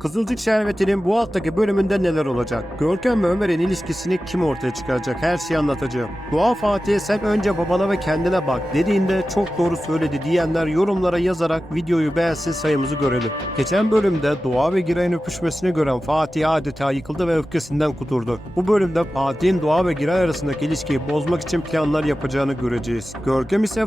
Kızılcık Şerbeti'nin bu alttaki bölümünde neler olacak? Görkem ve Ömer'in ilişkisini kim ortaya çıkaracak? Her şeyi anlatacağım. Doğa Fatih'e sen önce babana ve kendine bak dediğinde çok doğru söyledi diyenler yorumlara yazarak videoyu beğensin sayımızı görelim. Geçen bölümde Doğa ve Giray'ın öpüşmesini gören Fatih adeta yıkıldı ve öfkesinden kuturdu. Bu bölümde Fatih'in Doğa ve Giray arasındaki ilişkiyi bozmak için planlar yapacağını göreceğiz. Görkem ise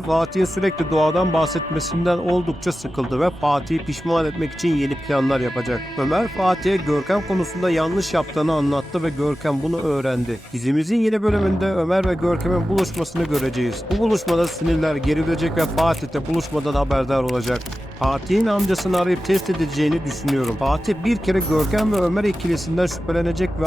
Fatih'in sürekli Doğa'dan bahsetmesinden oldukça sıkıldı ve Fatih'i pişman etmek için yeni planlar yapacak. Ömer Fatih'e Görkem konusunda yanlış yaptığını anlattı ve Görkem bunu öğrendi. Dizimizin yeni bölümünde Ömer ve Görkem'in buluşmasını göreceğiz. Bu buluşmada sinirler gerilecek ve Fatih de buluşmadan haberdar olacak. Fatih'in amcasını arayıp test edeceğini düşünüyorum. Fatih bir kere Görkem ve Ömer ikilisinden şüphelenecek ve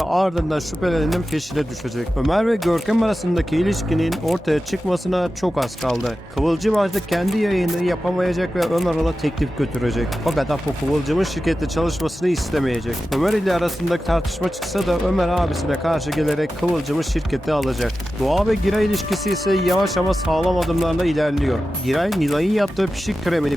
ardından şüphelenenin peşine düşecek. Ömer ve Görkem arasındaki ilişkinin ortaya çıkmasına çok az kaldı. Kıvılcım artık kendi yayını yapamayacak ve Ömer ona teklif götürecek. Fakat Apo Kıvılcım'ın şirkette çalışmasını istemeyecek. Ömer ile arasındaki tartışma çıksa da Ömer abisine karşı gelerek Kıvılcım'ı şirkete alacak. Doğa ve Giray ilişkisi ise yavaş ama sağlam adımlarla ilerliyor. Giray, Nilay'ın yaptığı pişik kremini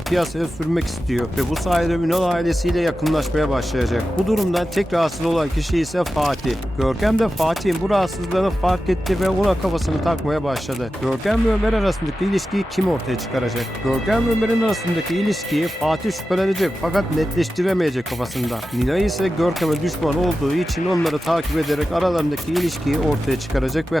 piyasaya sürmek istiyor ve bu sayede Ünal ailesiyle yakınlaşmaya başlayacak. Bu durumdan tek rahatsız olan kişi ise Fatih. Görkem de Fatih'in bu rahatsızlığını fark etti ve ona kafasını takmaya başladı. Görkem ve Ömer arasındaki ilişkiyi kim ortaya çıkaracak? Görkem ve Ömer'in arasındaki ilişkiyi Fatih şüphelenecek fakat netleştiremeyecek kafasında. Nilay ise Görkem'e düşman olduğu için onları takip ederek aralarındaki ilişkiyi ortaya çıkaracak ve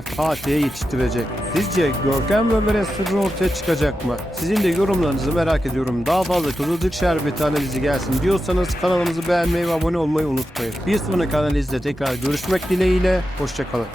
Fatih'e yetiştirecek. Sizce Görkem ve Ömer'in sırrı ortaya çıkacak mı? Sizin de yorumlarınızı merak ediyorum. Daha fazla Kızılcık Şerbeti analizi gelsin diyorsanız kanalımızı beğenmeyi ve abone olmayı unutmayın. Bir sonraki analizde tekrar görüşmek dileğiyle. Hoşçakalın.